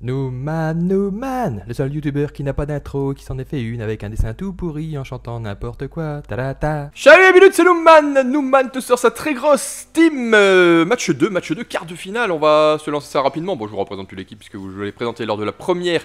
Newman, Newman, le seul youtubeur qui n'a pas d'intro, qui s'en est fait une avec un dessin tout pourri en chantant n'importe quoi. Ta-da-ta. Salut les c'est Newman Newman te sort sa très grosse team euh, Match 2, match 2, quart de finale, on va se lancer ça rapidement. Bon, je vous représente plus l'équipe puisque je l'ai présenté lors de la première...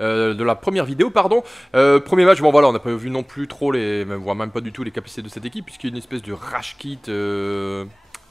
euh, de la première vidéo, pardon. Euh, premier match, bon voilà, on n'a pas vu non plus trop les, voire même pas du tout les capacités de cette équipe, puisqu'il y a une espèce de rage kit,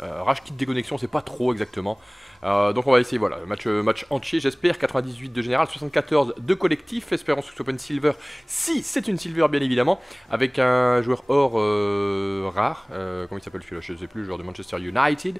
euh, rage kit déconnexion, c'est pas trop exactement. Euh, donc on va essayer, voilà, match, euh, match entier, j'espère, 98 de général, 74 de collectif, espérons que ce soit une silver, si c'est une silver bien évidemment, avec un joueur or euh, rare, comment il s'appelle celui-là, je sais plus, joueur de Manchester United.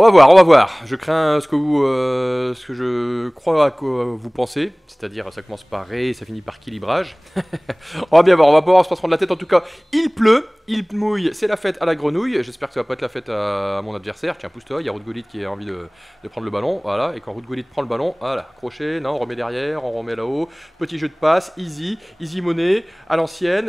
On va voir, on va voir. Je crains ce que vous, euh, ce que je crois à vous pensez, c'est-à-dire ça commence par ré, et ça finit par équilibrage. on va bien voir, on va pouvoir se prendre la tête. En tout cas, il pleut, il mouille, c'est la fête à la grenouille. J'espère que ça va pas être la fête à, mon adversaire. Tiens, pousse-toi, il y a Ruud qui a envie de, prendre le ballon, voilà. Et quand Ruud prend le ballon, voilà, crochet, non, on remet derrière, on remet là-haut. Petit jeu de passe, easy, easy money, à l'ancienne,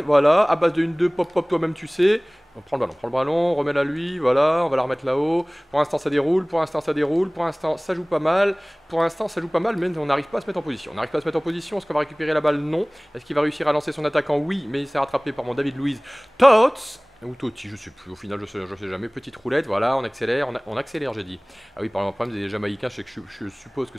voilà, à base de 1-2, pop pop, toi-même tu sais. On prend le ballon, prend le ballon, remet la lui, voilà, on va la remettre là-haut. Pour l'instant ça déroule, pour l'instant ça déroule, pour l'instant ça joue pas mal, pour l'instant ça joue pas mal, mais on n'arrive pas à se mettre en position. On n'arrive pas à se mettre en position, est-ce qu'on va récupérer la balle? Non. Est-ce qu'il va réussir à lancer son attaquant? Oui, mais il s'est rattrapé par mon David Louise Tots ou Totti, je sais plus, au final je sais, je sais jamais. Petite roulette, voilà, on accélère, on, on accélère j'ai dit. Ah oui, par exemple, le problème des Jamaïcains, c'est que je, je suppose que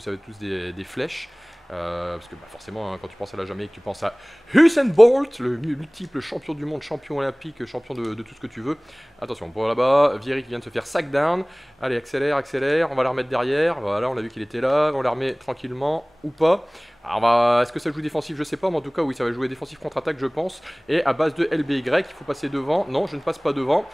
ça va être tous des flèches. Euh, parce que bah, forcément, hein, quand tu penses à la Jamaïque, tu penses à Usain Bolt, le multiple champion du monde, champion olympique, champion de, tout ce que tu veux. Attention, pour là-bas, Vieri qui vient de se faire sack down. Allez, accélère, accélère, on va la remettre derrière. Voilà, on a vu qu'il était là, on la remet tranquillement ou pas. Alors, va- est-ce que ça joue défensif? Je sais pas, mais en tout cas, oui, ça va jouer défensif contre-attaque, je pense. Et à base de LBY, il faut passer devant. Non, je ne passe pas devant.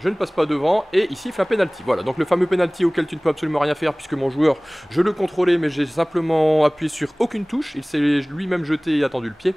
Je ne passe pas devant. Et ici, il fait un penalty. Voilà, donc le fameux penalty auquel tu ne peux absolument rien faire, puisque mon joueur, je le contrôlais, mais j'ai simplement appuyé sur aucune touche. Il s'est lui-même jeté et attendu le pied.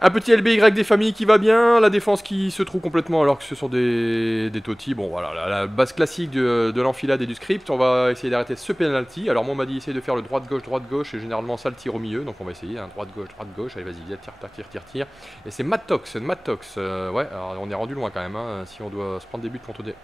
Un petit LBY des familles qui va bien, la défense qui se trouve complètement alors que ce sont des, des totis. Bon voilà, la, base classique de, de l'enfilade et du script. On va essayer d'arrêter ce penalty. Alors moi on m'a dit essayer de faire le droite-gauche, droite-gauche et généralement ça le tire au milieu. Donc on va essayer, hein, droite-gauche, droite-gauche. Allez vas-y, tire, tire, tire, tire, tire. Et c'est Mattox, Mattox. euh, ouais, alors on est rendu loin quand même. hein, si on doit se prendre des buts contre des...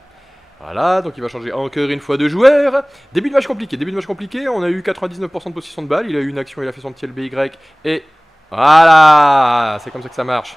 Voilà, donc il va changer encore une fois de joueur. Début de match compliqué, début de match compliqué. On a eu 99% de possession de balle. Il a eu une action, il a fait son petit LBY et voilà, c'est comme ça que ça marche.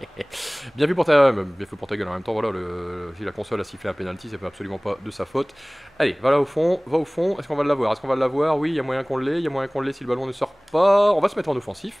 bien vu pour ta, bien pour ta gueule. En même temps, voilà, le, si la console a sifflé un penalty, c'est absolument pas de sa faute. Allez, va là au fond, va au fond. Est-ce qu'on va l'avoir? Est-ce qu'on va l'avoir? Oui, il y a moyen qu'on l'ait. Il y a moyen qu'on l'ait si le ballon ne sort pas. On va se mettre en offensif.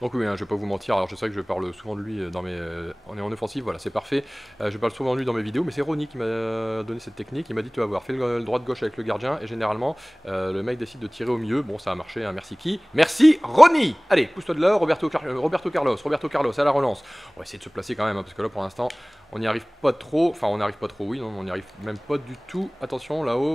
Donc oui, hein, je vais pas vous mentir, alors je sais que je parle souvent de lui euh, dans mes... euh, on est en offensive, voilà, c'est parfait. Euh, je parle souvent de lui dans mes vidéos, mais c'est Ronnie qui m'a donné cette technique. Il m'a dit, tu vas voir, fais le, le droite-gauche avec le gardien, et généralement, le mec décide de tirer au milieu. Bon, ça a marché, hein, merci qui Merci Ronnie Allez, pousse-toi de là, Roberto, Car- Roberto Carlos, Roberto Carlos, à la relance. On va essayer de se placer quand même, hein, parce que là, pour l'instant, on n'y arrive pas trop. Enfin, on n'y arrive pas trop, oui, on n'y arrive même pas du tout. Attention, là-haut,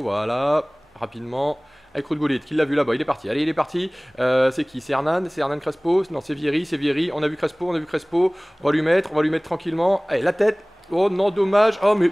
voilà, rapidement. Avec Gullit, qui l'a vu là-bas, il est parti. Allez, il est parti. Euh, c'est qui? C'est Hernan? C'est Hernan Crespo? Non, c'est Vieri, c'est Vieri. On a vu Crespo, on a vu Crespo. On va lui mettre, on va lui mettre tranquillement. Allez, la tête. Oh non, dommage. Oh, mais.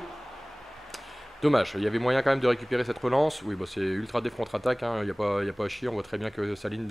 Dommage, il y avait moyen quand même de récupérer cette relance. Oui, bah, c'est ultra def contre-attaque, hein. il n'y a, pas- a pas à chier. On voit très bien que sa ligne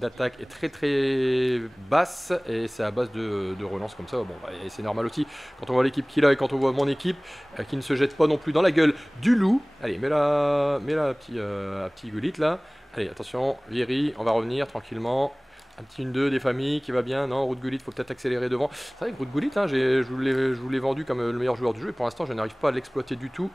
d'attaque est très très basse et c'est à base de, de relance comme ça. Bon, bah, c'est normal aussi quand on voit l'équipe qu'il a et quand on voit mon équipe euh, qui ne se jette pas non plus dans la gueule du loup. Allez, mets la, mets la petit, euh, petit Gullit là. Allez, attention, Vieri, on va revenir tranquillement. Un petit 1-2 des familles qui va bien. Non, Ruud Gullit, faut peut-être accélérer devant. C'est vrai que Ruud Gullit, hein, j'ai- je vous l'ai je vous l'ai vendu comme euh, le meilleur joueur du jeu et pour l'instant, je n'arrive pas à l'exploiter du tout.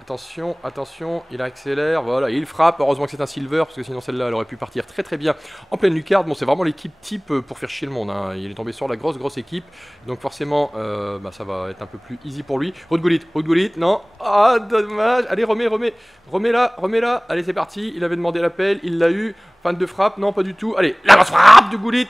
Attention, attention, il accélère, voilà, il frappe. Heureusement que c'est un silver parce que sinon celle-là, elle aurait pu partir très très bien en pleine lucarne. Bon, c'est vraiment l'équipe type euh, pour faire chier le monde. hein. Il est tombé sur la grosse grosse équipe, donc forcément, euh, bah, ça va être un peu plus easy pour lui. Ruud Gullit, Ruud Gullit, non, ah dommage. Allez, remets, remets, remets là, remets là. Allez, c'est parti. Il avait demandé l'appel, il l'a eu. Fin de frappe, non, pas du tout. Allez, la grosse frappe de Gullit.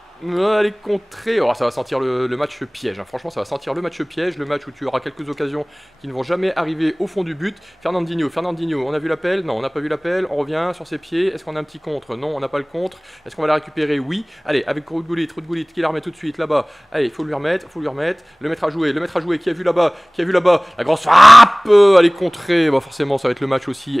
Est contrée. Oh, ça va sentir le, match piège. hein. Franchement, ça va sentir le match piège. Le match où tu auras quelques occasions qui ne vont jamais arriver au fond du but. Fernandinho, Fernandinho, on a vu l'appel? Non, on n'a pas vu l'appel. On revient sur ses pieds. Est-ce qu'on a un petit contre? Non, on n'a pas le contre. Est-ce qu'on va la récupérer? Oui. Allez, avec Gullit, Ruud Gullit qui la remet tout de suite là-bas. Allez, il faut lui remettre, faut lui remettre. Le mettre à jouer, le mettre à jouer. Qui a vu là-bas? Qui a vu là-bas? La grosse frappe euh, Elle est contrée. Bah, forcément, ça va être le match aussi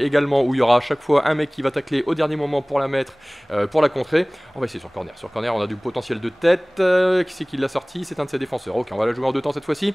également où il y aura à chaque fois un mec qui va tacler au dernier moment pour la mettre, euh, pour la contrer. On va essayer sur corner. Sur corner, on a du potentiel de tête. Euh, qui c'est qui l'a sorti? C'est un de ses défenseurs. Ok, on va la jouer en deux temps cette fois-ci.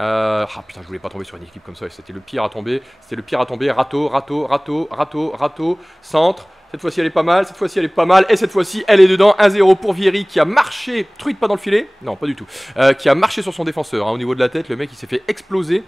Euh, ah putain, je voulais pas tomber sur une équipe comme ça. C'était le pire à tomber. C'était le pire à tomber. Rato, rato, rato, rato, rato. Centre. Cette fois-ci, elle est pas mal. Cette fois-ci, elle est pas mal. Et cette fois-ci, elle est dedans. 1-0 pour Vieri qui a marché. Truite pas dans le filet. Non, pas du tout. Euh, qui a marché sur son défenseur. hein, au niveau de la tête, le mec, il s'est fait exploser.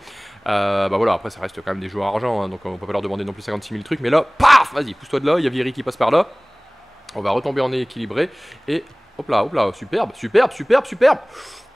Bah voilà, après, ça reste quand même des joueurs argent. hein, donc, on peut pas leur demander non plus 56 000 trucs. Mais là, paf Vas-y, pousse-toi de là. Il y a Vieri qui passe par là. On va retomber en équilibré. Et hop là, hop là. Superbe, superbe, superbe, superbe.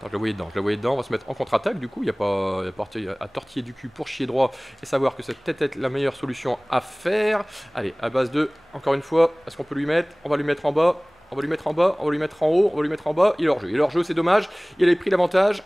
Je la voyais dedans, je la voyais dedans, on va se mettre en contre-attaque du coup, il n'y a pas, y a à tortiller du cul pour chier droit et savoir que c'est peut-être la meilleure solution à faire. Allez, à base de, encore une fois, est-ce qu'on peut lui mettre On va lui mettre en bas, on va lui mettre en bas, on va lui mettre en haut, on va lui mettre en bas, il est hors jeu, il est hors jeu, c'est dommage, il avait pris l'avantage.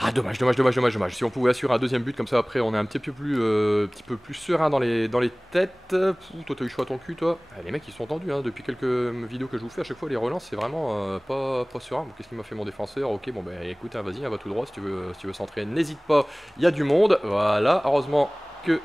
Ah dommage, dommage, dommage, dommage, dommage. Si on pouvait assurer un deuxième but comme ça après on est un petit peu plus, euh, petit peu plus serein dans les, dans les têtes. Pouh, toi t'as eu chaud à ton cul toi. Ah, les mecs ils sont tendus hein. depuis quelques vidéos que je vous fais à chaque fois les relances c'est vraiment euh, pas, pas serein. Qu'est-ce qu'il m'a fait mon défenseur? Ok bon bah écoute hein, vas-y hein, va tout droit si tu veux, si tu veux centrer. N'hésite pas, il y a du monde. Voilà, heureusement que...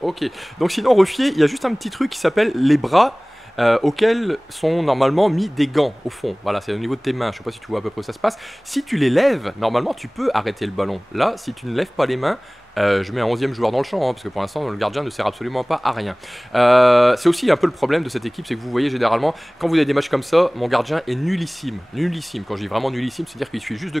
Ok, donc sinon Refier, il y a juste un petit truc qui s'appelle les bras euh, auxquels sont normalement mis des gants au fond. Voilà, c'est au niveau de tes mains. Je sais pas si tu vois à peu près où ça se passe. Si tu les lèves, normalement tu peux arrêter le ballon. Là, si tu ne lèves pas les mains, euh, je mets un 11 joueur dans le champ, hein, parce que pour l'instant le gardien ne sert absolument pas à rien. Euh, c'est aussi un peu le problème de cette équipe, c'est que vous voyez généralement, quand vous avez des matchs comme ça, mon gardien est nullissime. Nullissime, quand je dis vraiment nullissime, c'est-à-dire qu'il suffit juste de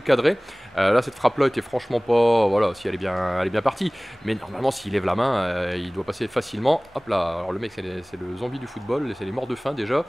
cadrer. Euh, là, cette frappe-là était franchement pas. Voilà, si elle est bien, elle est bien partie. Mais normalement, s'il lève la main, il doit passer facilement. Hop là, alors le mec, c'est le zombie du football, c'est les morts de faim déjà.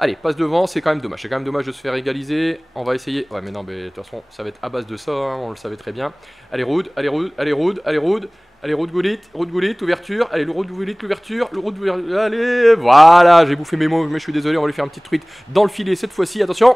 Allez, passe devant, c'est quand même dommage. C'est quand même dommage de se faire égaliser. On va essayer. Ouais, mais non, mais de toute façon, ça va être à base de ça, hein, on le savait très bien. Allez, Roud, allez, Roud, allez, Roud, allez, Allez, Roud Goulit, Roud Goulit, ouverture. Allez, le Roud Goulit, l'ouverture. Le Roud Goulit, allez, voilà, j'ai bouffé mes mots, mais je suis désolé, on va lui faire un petit tweet dans le filet cette fois-ci. Attention,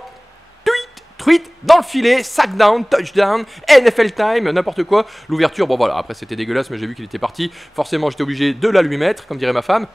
tweet, tweet, dans le filet, sack down, touchdown, NFL time, n'importe quoi. L'ouverture, bon voilà, après c'était dégueulasse, mais j'ai vu qu'il était parti. Forcément, j'étais obligé de la lui mettre, comme dirait ma femme.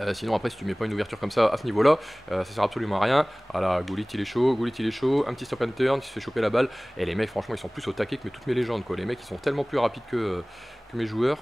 Euh, sinon après si tu mets pas une ouverture comme ça à ce niveau là ça sert absolument à rien. Voilà Goulit il est chaud Goulit il est chaud. Un petit stop and turn qui se fait choper la balle. Et les mecs franchement ils sont plus au taquet que toutes mes légendes quoi. Les mecs ils sont tellement plus rapides que, que mes joueurs.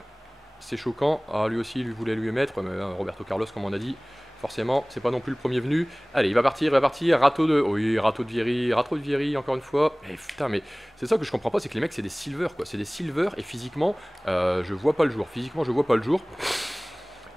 C'est choquant. Ah lui aussi il voulait lui mettre mais euh, Roberto Carlos comme on a dit forcément c'est pas non plus le premier venu. Allez il va partir il va partir. Râteau de oui râteau de Vieri râteau de Vieri encore une fois. Mais putain mais c'est ça que je comprends pas c'est que les mecs c'est des silver quoi. C'est des silver et physiquement euh, je vois pas le jour. Physiquement je vois pas le jour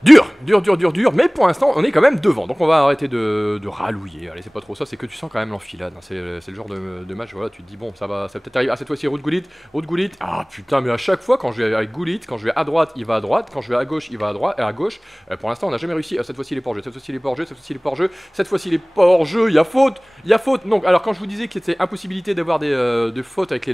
Dur, dur, dur, dur, dur, mais pour l'instant on est quand même devant, donc on va arrêter de, de ralouiller. Allez, c'est pas trop ça, c'est que tu sens quand même l'enfilade. hein. C'est le genre de, match, voilà, tu te dis bon, ça va, ça peut-être arriver. Ah, cette fois-ci, route Goulit, route Goulit. Ah putain, mais à chaque fois, quand je vais avec Goulit, quand je vais à droite, il va à droite, quand je vais à gauche, il va à droite, et à gauche. Euh, pour l'instant, on n'a jamais réussi. Ah, cette fois-ci, il hors jeu, cette fois-ci, hors jeu, cette fois-ci, il hors jeu, cette fois-ci, il est pas hors jeu, il y a faute, il y a faute. Donc, alors quand je vous disais que c'était impossibilité d'avoir des, euh, de fautes avec les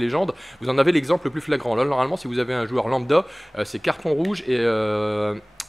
légendes, vous en avez l'exemple le plus flagrant. Là, normalement, si vous avez un joueur lambda, euh, c'est carton rouge et.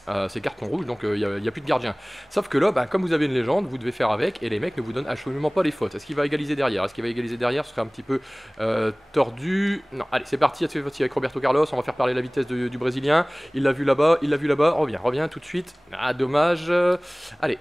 Euh, euh, c'est carton rouge, donc il n'y a, plus de gardien. Sauf que là, bah, comme vous avez une légende, vous devez faire avec, et les mecs ne vous donnent absolument pas les fautes. Est-ce qu'il va égaliser derrière? Est-ce qu'il va égaliser derrière? Ce serait un petit peu euh, tordu. Non, allez, c'est parti, cette fois-ci avec Roberto Carlos, on va faire parler la vitesse du Brésilien. Il l'a vu là-bas, il l'a vu là-bas, reviens, reviens tout de suite. Ah, dommage. Euh, Allez,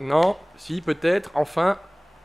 non, si, peut-être, enfin.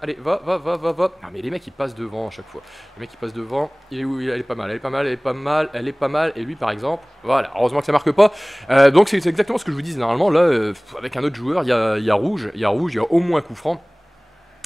Allez, va, va, va, va, va. Non, mais les mecs, ils passent devant à chaque fois. Les mecs, ils passent devant. Il est où? Il- Elle est pas mal, elle est pas mal, elle est pas mal, elle est pas mal. Et lui, par exemple, voilà, heureusement que ça marque pas. Euh, donc, c'est exactement ce que je vous dis. Normalement, là, euh, avec un autre joueur, il y a, il y a rouge, il y a rouge, il y a au moins coup franc.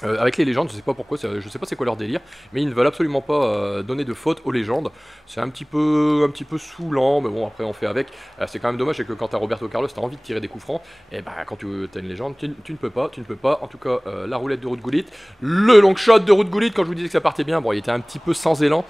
Euh, avec les légendes, je sais pas pourquoi, je sais pas c'est quoi leur délire, mais ils ne veulent absolument pas euh, donner de faute aux légendes. C'est un petit peu, un saoulant, mais bon après on fait avec. Euh, c'est quand même dommage, que quand t'as Roberto Carlos, t'as envie de tirer des coups francs, et bah quand tu as une légende, tu, ne peux pas, tu ne peux pas. En tout cas, la roulette de Ruud Gullit, le long shot de Ruud Gullit, quand je vous disais que ça partait bien, bon il était un petit peu sans élan.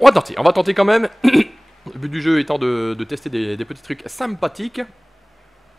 On va tenter, on va tenter quand même. Le but du jeu étant de, tester des petits trucs sympathiques.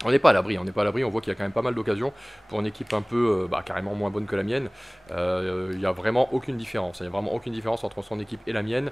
On n'est pas à l'abri, on n'est pas à l'abri, on voit qu'il y a quand même pas mal d'occasions pour une équipe un peu euh, bah, carrément moins bonne que la mienne. Euh, Il n'y a vraiment aucune différence, il n'y a vraiment aucune différence entre son équipe et la mienne.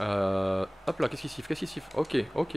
Euh, hop là, qu'est-ce qu'il siffle Qu'est-ce qu'il siffle? Ok, ok.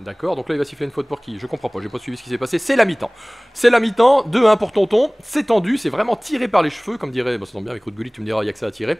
D'accord, donc là il va siffler une faute pour qui? Je comprends pas, j'ai pas suivi ce qui s'est passé. C'est la mi-temps. C'est la mi-temps, 2-1 pour Tonton. C'est tendu, c'est vraiment tiré par les cheveux, comme dirait. Bah, ça tombe bien avec Ruud Gullit, tu me diras, il y a que ça à tirer.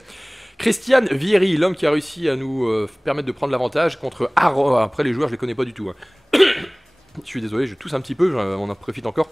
Christian Vieri, l'homme qui a réussi à nous euh, permettre de prendre l'avantage contre Aaron. Après les joueurs, je les connais pas du tout. hein. Je suis désolé, je tousse un petit peu, on en profite encore.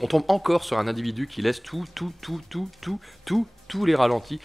On tombe encore sur un individu qui laisse tout, tout, tout, tout, tout, tout, tous les ralentis.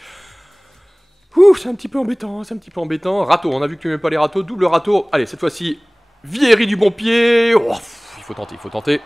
Ouh, c'est un petit peu embêtant, c'est un petit peu embêtant. Râteau, on a vu que tu n'aimais pas les râteaux. Double râteau. Allez, cette fois-ci, Vieri du bon pied. Oh, il faut tenter, il faut tenter.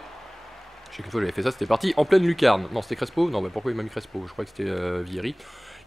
Je sais qu'une fois j'avais fait ça, c'était parti en pleine lucarne. Non, c'était Crespo Non, mais pourquoi il m'a mis Crespo Je crois que c'était euh, Vieri.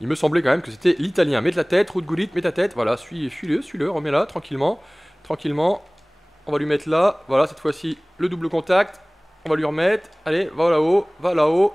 Il me semblait quand même que c'était l'italien. Mets la tête, route Goulit, mets ta tête. Voilà, suis- suis-le, suis-le, remets-la tranquillement. Tranquillement. On va lui mettre là. Voilà, cette fois-ci, le double contact. On va lui remettre. Allez, va là-haut, va là-haut.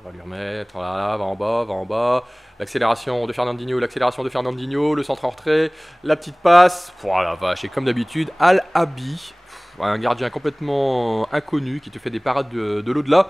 On va lui remettre. Voilà, va en bas, va en bas. L'accélération de Fernandinho, l'accélération de Fernandinho, le centre en retrait, la petite passe. Voilà, vache, et comme d'habitude, Al Abi, un gardien complètement inconnu qui te fait des parades de, de l'au-delà.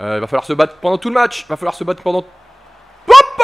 Euh, il va falloir se battre pendant tout le match. Il va falloir se battre pendant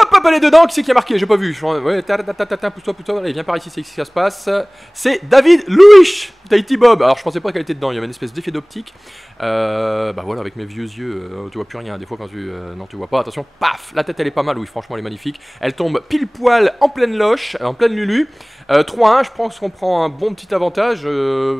hop, hop, elle dedans. Qui c'est qui a marqué? J'ai pas vu. Ouais, pousse-toi, pousse-toi. Allez, viens par ici, c'est que ça se passe. C'est David Louis Tahiti Bob. Alors, je pensais pas qu'elle était dedans. Il y avait une espèce d'effet d'optique. Euh, bah voilà, avec mes vieux yeux, euh, tu vois plus rien. Des fois, quand tu. Euh, non, tu vois pas. Attention, paf La tête, elle est pas mal. Oui, franchement, elle est magnifique. Elle tombe pile poil en pleine loche, en pleine lulu. 3-1, je pense qu'on prend un bon petit avantage.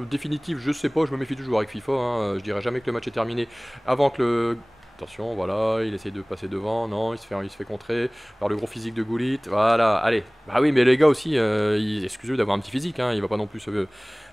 définitif, je sais pas. Je me méfie toujours avec FIFA. Hein. Je dirais jamais que le match est terminé avant que le Attention, voilà, il essaye de passer devant, non, il se fait, il se fait contrer par le gros physique de Goulit, voilà, allez. Bah oui, mais les gars aussi, euh, excusez d'avoir un petit physique, hein, il va pas non plus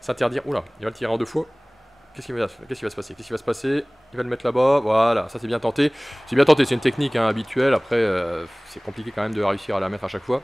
s'interdire. Oula, il va le tirer en deux fois. Qu'est-ce qui va, va, se passer? Qu'est-ce qui va se passer? Il va le mettre là-bas, voilà, ça c'est bien tenté. C'est bien tenté, c'est une technique hein, habituelle, après euh, c'est compliqué quand même de réussir à la mettre à chaque fois.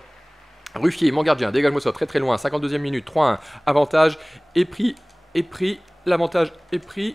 Ruffier, mon gardien, dégage-moi ça très très loin, 52e minute, 3-1, avantage, est pris, est pris, l'avantage est pris,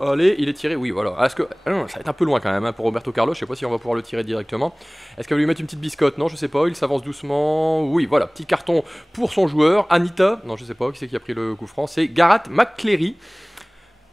Allez, il est tiré, oui, voilà. Est-ce que. Ah ça va être un peu loin quand même hein, pour Roberto Carlos. Je sais pas si on va pouvoir le tirer directement. Est-ce qu'elle va lui mettre une petite biscotte? Non, je sais pas. Il s'avance doucement. Oui, voilà. Petit carton pour son joueur. Anita. Non, je sais pas. Qui c'est qui a pris le coup franc? C'est Garat McCleary.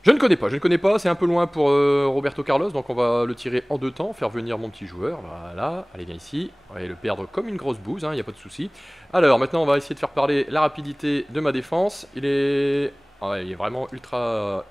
Je ne connais pas, je ne connais pas, c'est un peu loin pour euh, Roberto Carlos, donc on va le tirer en deux temps, faire venir mon petit joueur, voilà, allez viens ici, on va le perdre comme une grosse bouse, il hein, n'y a pas de souci. Alors maintenant on va essayer de faire parler la rapidité de ma défense, il est, ah il est vraiment ultra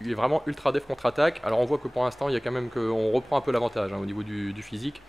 il est vraiment ultra def contre-attaque. Alors on voit que pour l'instant, il y a quand même qu'on reprend un peu l'avantage hein, au niveau du, physique.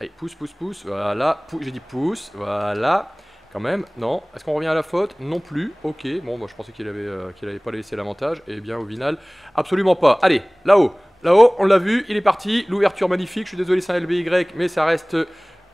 Allez, pousse, pousse, pousse. Voilà, j'ai dit pousse. Voilà. Quand même, non. Est-ce qu'on revient à la faute? Non plus. Ok, bon, moi je pensais qu'il avait, euh, qu'il avait pas laissé l'avantage. Et eh bien au final, absolument pas. Allez, là-haut. Là-haut, on l'a vu, il est parti. L'ouverture magnifique. Je suis désolé, c'est un LBY, mais ça reste...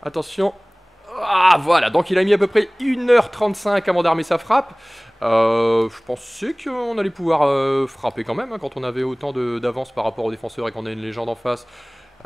Attention, ah voilà, donc il a mis à peu près 1h35 avant d'armer sa frappe. Euh, je pensais qu'on allait pouvoir euh, frapper quand même, hein, quand on avait autant d'avance par rapport aux défenseurs et qu'on a une légende en face.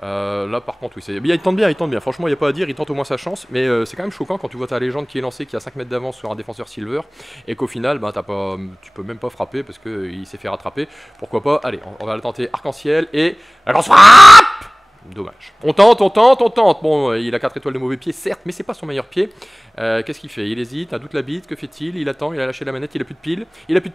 Euh, là par contre oui, il tente bien, il tente bien, franchement il n'y a pas à dire, il tente au moins sa chance, mais c'est quand même choquant quand tu vois ta légende qui est lancée, qui a 5 mètres d'avance sur un défenseur silver, et qu'au final bah, as pas, tu peux même pas frapper parce qu'il s'est fait rattraper. Pourquoi pas Allez, on, on va le tenter arc-en-ciel, et la grosse frappe Dommage. On tente, on tente, on tente. Bon, euh, il a 4 étoiles de mauvais pied, certes, mais c'est pas son meilleur pied. Euh, qu'est-ce qu'il fait? Il hésite, un doute la bite, que fait-il? Il attend, il a lâché la manette, il a plus de piles. Il a plus de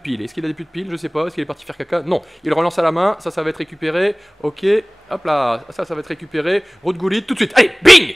piles. Est-ce qu'il a des plus de piles? Je sais pas. Est-ce qu'il est parti faire caca? Non. Il relance à la main, ça, ça va être récupéré. Ok, hop là, ça, ça va être récupéré. Route Goulit, tout de suite. Allez, bing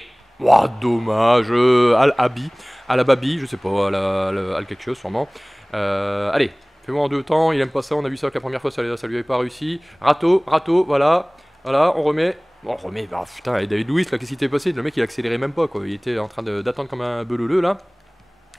dommage. Euh, al Abi, à la Babi, je sais pas, à la, à quelque chose sûrement. allez, fais-moi en deux temps. Il aime pas ça. On a vu ça la première fois, ça, ça lui avait pas réussi. Rato, rato, voilà. Voilà, on remet. Bon, remet, bah putain, et David Louis, là, qu'est-ce qui s'était passé? Le mec, il accélérait même pas, quoi. Il était en train d'attendre comme un belouleux, là.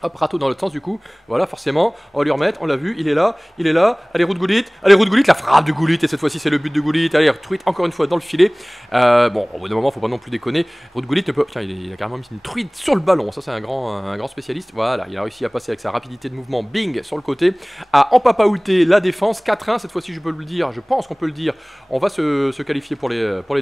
Hop, râteau dans l'autre sens du coup. Voilà, forcément, on va lui remettre, on l'a vu, il est là, il est là. Allez, route Goulit, allez, route Goulit, la frappe de Goulit, et cette fois-ci c'est le but de Goulit. Allez, truite encore une fois dans le filet. Euh, bon, au bout d'un moment, faut pas non plus déconner. Route Goulit, peut... Tiens, il, a carrément mis une truite sur le ballon. Ça, c'est un grand, spécialiste. Voilà, il a réussi à passer avec sa rapidité de mouvement, bing, sur le côté, à empapaouter la défense. 4-1, cette fois-ci, je peux le dire, je pense qu'on peut le dire. On va se, qualifier pour les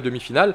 demi-finales.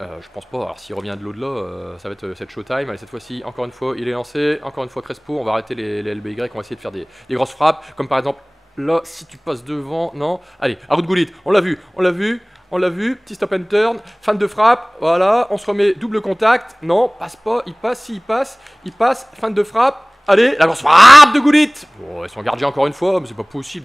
Euh, je pense pas. Alors s'il revient de l'au-delà, euh, ça va être euh, cette showtime. Allez, cette fois-ci, encore une fois, il est lancé. Encore une fois, Crespo. On va arrêter les, LBY. On va essayer de faire des, grosses frappes. Comme par exemple, là, si tu passes devant. Non. Allez, de Goulit. On l'a vu. On l'a vu. On l'a vu, petit stop and turn, fan de frappe, voilà, on se remet double contact, non, passe pas, il passe, si il passe, il passe, fin de frappe, allez, la grosse frappe de Goulit Bon, ils sont gardien encore une fois, mais c'est pas possible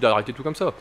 d'arrêter tout comme ça.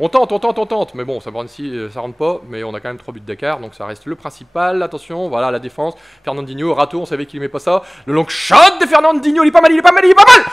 On tente, on tente, on tente, mais bon, ça, ici, euh, ça rentre pas, mais on a quand même 3 buts d'écart, donc ça reste le principal. Attention, voilà la défense. Fernandinho, Rato, on savait qu'il aimait pas ça. Le long shot de Fernandinho, il est pas mal, il est pas mal, il est pas mal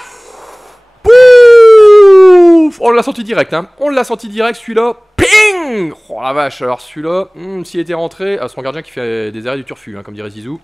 Pouf On l'a senti direct, hein. On l'a senti direct, celui-là. Ping Oh la vache, alors celui-là, hmm, s'il était rentré, à son gardien qui fait des arrêts du turfu, hein, comme dirait Zizou.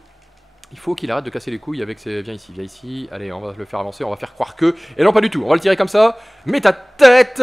Il faut qu'il arrête de casser les couilles avec ses... Viens ici, viens ici. Allez, on va le faire avancer, on va faire croire que... Et non, pas du tout. On va le tirer comme ça. Mets ta tête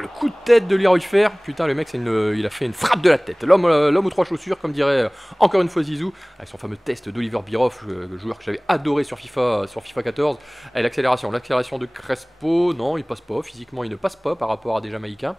le coup de tête de Leroy Fer, putain le mec il a fait une frappe de la tête. L'homme euh, aux trois chaussures, comme dirait euh, encore une fois Zizou, avec son fameux test d'Oliver Biroff, euh, le joueur que j'avais adoré sur FIFA, sur FIFA 14. Et l'accélération, l'accélération de Crespo, non il passe pas, physiquement il ne passe pas par rapport à des Jamaïcains.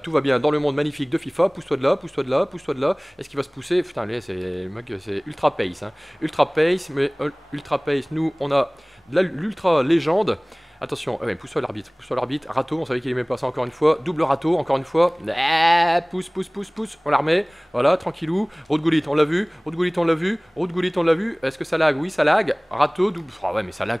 tout va bien dans le monde magnifique de FIFA, pousse-toi de là, pousse-toi de là, pousse-toi de là. Est-ce qu'il va se pousser? Putain c'est c'est ultra pace, hein. ultra pace, mais ultra pace, nous on a l'ultra légende. Attention, ah ouais, pousse-toi l'arbitre, pousse-toi l'arbitre. Râteau, on savait qu'il aimait pas ça encore une fois. Double râteau, encore une fois. Ah, pousse, pousse, pousse, pousse. On la remet. Voilà, tranquillou. Route Goulit, on l'a vu. Route Goulit, on l'a vu. Route Goulit, on l'a vu. Est-ce que ça lag? Oui, ça lag. Râteau, double. Ah ouais, mais ça lag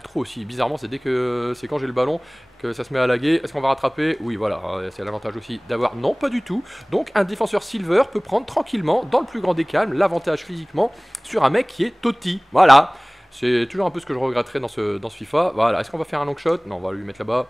trop aussi. Bizarrement, c'est dès que c'est quand j'ai le ballon que ça se met à laguer. Est-ce qu'on va rattraper? Oui, voilà. C'est l'avantage aussi d'avoir. Non, pas du tout. Donc, un défenseur silver peut prendre tranquillement, dans le plus grand des calmes, l'avantage physiquement sur un mec qui est Totti. Voilà. C'est toujours un peu ce que je regretterais dans ce, FIFA. Voilà, est-ce qu'on va faire un long shot? Non, on va lui mettre là-bas.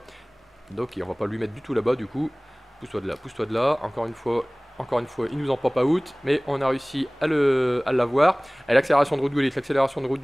Donc, on va pas lui mettre du tout là-bas, du coup. Pousse-toi de là, pousse-toi de là. Encore une fois, encore une fois, il nous en pop out. Mais on a réussi à l'avoir. À l'accélération de Route l'accélération de Route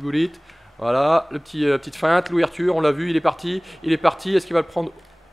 Voilà, le petit, euh, petite feinte, l'ouverture, on l'a vu, il est parti. Il est parti, est-ce qu'il va le prendre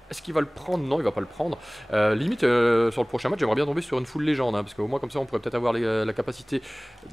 est-ce qu'il va le prendre? Non, il va pas le prendre. Euh, limite, euh, sur le prochain match, j'aimerais bien tomber sur une full légende, hein, parce qu'au moins comme ça, on pourrait peut-être avoir la capacité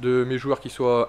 de mes joueurs qui soient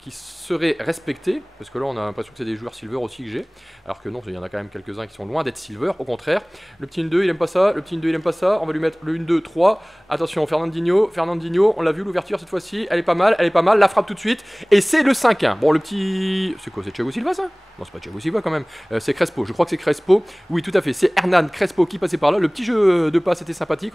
qui seraient respectés, parce que là on a l'impression que c'est des joueurs silver aussi que j'ai, alors que non, il y en a quand même quelques-uns qui sont loin d'être silver, au contraire. Le petit 1-2 il aime pas ça, le petit 1-2 il aime pas ça, on va lui mettre le 1-2, 3, attention Fernandinho, Fernandinho, on l'a vu l'ouverture cette fois-ci, elle est pas mal, elle est pas mal, la frappe tout de suite, et c'est le 5-1. Bon le petit... c'est quoi, c'est Thiago Silva ça? Non c'est pas Thiago Silva quand même, euh, c'est Crespo, je crois que c'est Crespo, oui tout à fait, c'est Hernan Crespo qui passait par là, le petit jeu de passe était sympathique,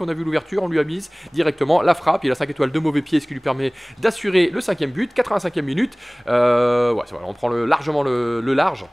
on a vu l'ouverture, on lui a mis directement la frappe, il a 5 étoiles de mauvais pied, ce qui lui permet d'assurer le 5 but, 85e minute, euh, on prend le, largement le, large.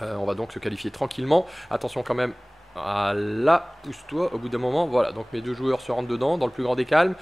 Euh, on va donc se qualifier tranquillement. Attention quand même. Voilà, pousse-toi au bout d'un moment. Voilà, donc mes deux joueurs se rentrent dedans dans le plus grand des calmes.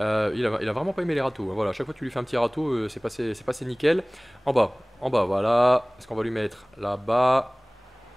Euh, il, a, vraiment pas aimé les râteaux. Voilà, à chaque fois que tu lui fais un petit râteau, c'est passé, passé nickel. En bas, en bas, voilà. Est-ce qu'on va lui mettre là-bas?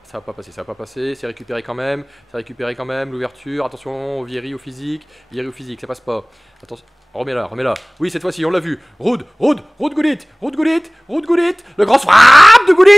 Ça va pas passer, ça va pas passer, c'est récupéré quand même, c'est récupéré quand même, l'ouverture, attention au Vieri, au physique, Vieri au physique, ça passe pas. Attention, remets-la, remets-la. Oui, cette fois-ci, on l'a vu. Roud, Roud, Roud Goulit, Roud Goulit, Roud Goulit, le grand frappe de Goulit.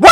La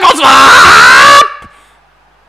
grosse frappe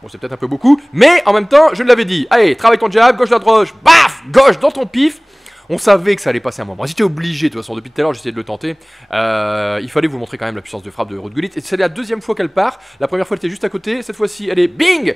Bon, c'est peut-être un peu beaucoup, mais en même temps, je l'avais dit. Allez, travaille ton jab, gauche la droche, baf, gauche dans ton pif. On savait que ça allait passer un moment. J'étais obligé, de toute façon, depuis tout à l'heure, j'essayais de le tenter. Euh, il fallait vous montrer quand même la puissance de frappe de Ruud Gullit. Et c'est la deuxième fois qu'elle part. La première fois, elle était juste à côté. Cette fois-ci, elle est bing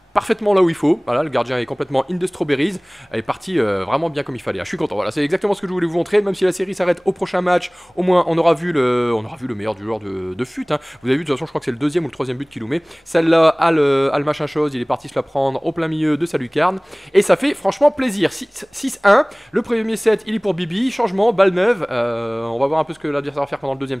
parfaitement là où il faut. Voilà, le gardien est complètement in the strawberries. Elle est partie euh, vraiment bien comme il fallait. Ah, je suis content. Voilà, c'est exactement ce que je voulais vous montrer. Même si la série s'arrête au prochain match, au moins on aura vu le, on aura vu le meilleur du joueur de, de fut. Hein. Vous avez vu, de toute façon, je crois que c'est le deuxième ou le troisième but qu'il nous met. Celle-là a le, machin chose. Il est parti se la prendre au plein milieu de sa lucarne. Et ça fait franchement plaisir. 6-1. Le premier set, il est pour Bibi. Changement, balle neuve. Euh, on va voir un peu ce que l'adversaire va faire pendant le deuxième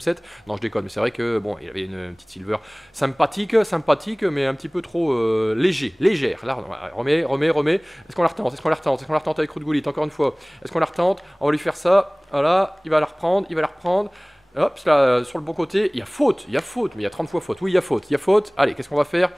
set. Non, je déconne, mais c'est vrai que bon, il avait une, petite silver sympathique, sympathique, mais un petit peu trop euh, léger, légère. Là, remets, remets, remets. Est-ce qu'on la retente? Est-ce qu'on la retente? Est-ce qu'on la retente avec Goulit? Encore une fois. Est-ce qu'on la retente? On va lui faire ça. Voilà, il va la reprendre, il va la reprendre. Hop, là, sur le bon côté, il y a faute, il y a faute, mais il y a 30 fois faute. Oui, il y a faute, il y a faute. Allez, qu'est-ce qu'on va faire?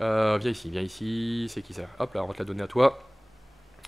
Euh, Viens ici, viens ici. C'est qui ça? Hop là, on va te la donner à toi.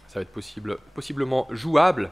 Ça va être possible, possiblement jouable.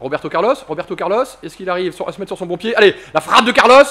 Roberto Carlos? Roberto Carlos Est-ce qu'il arrive à se mettre sur son bon pied? Allez, la frappe de Carlos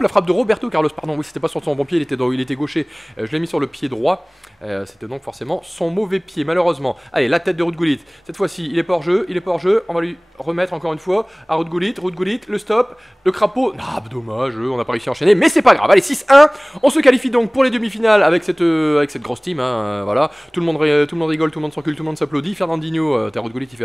la frappe de Roberto Carlos, pardon, oui, c'était pas sur son bon pied, il était, il était gaucher. Euh, je l'ai mis sur le pied droit. Euh, c'était donc forcément son mauvais pied, malheureusement. Allez, la tête de Ruud Gullit. Cette fois-ci, il est pas hors jeu, il est pas hors jeu. On va lui remettre encore une fois à. Ruud Gullit, le stop, le crapaud. Ah, dommage, on n'a pas réussi à enchaîner, mais c'est pas grave. Allez, 6-1. On se qualifie donc pour les demi-finales avec cette, euh, avec cette grosse team. Hein, voilà, tout le monde, tout le monde rigole, tout le monde s'encule, tout le monde s'applaudit. Fernandinho, t'as Ruud Gullit, il fait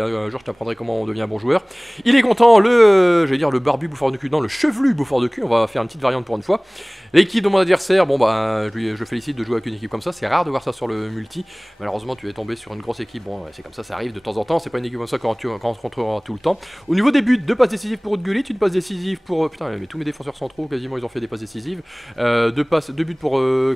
un jour, je t'apprendrai comment on devient un bon joueur. Il est content, le, j'allais dire le barbu bouffeur de cul, non, le chevelu bouffeur de cul. On va faire une petite variante pour une fois. L'équipe de mon adversaire, bon bah je, félicite de jouer avec une équipe comme ça, c'est rare de voir ça sur le multi. Malheureusement tu es tombé sur une grosse équipe, bon c'est comme ça, ça arrive de temps en temps, c'est pas une équipe comme ça quand, tu, quand on se contrôlera tout le temps. Au niveau des buts, deux passes décisives pour Gullit, une passe décisive pour... Euh, putain mais tous mes défenseurs centraux quasiment ils ont fait des passes décisives. Euh, deux, passes, deux buts pour euh,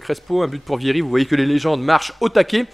Crespo, un but pour Vieri, vous voyez que les légendes marchent au taquet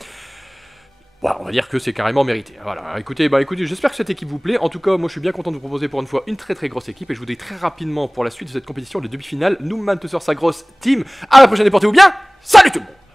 on va dire que c'est carrément mérité. Voilà, écoutez, bah écoutez, j'espère que cette équipe vous plaît. En tout cas, moi je suis bien content de vous proposer pour une fois une très très grosse équipe et je vous dis très rapidement pour la suite de cette compétition de demi-finale, Newman te sort sa grosse team. À la prochaine et portez-vous bien. Salut tout le monde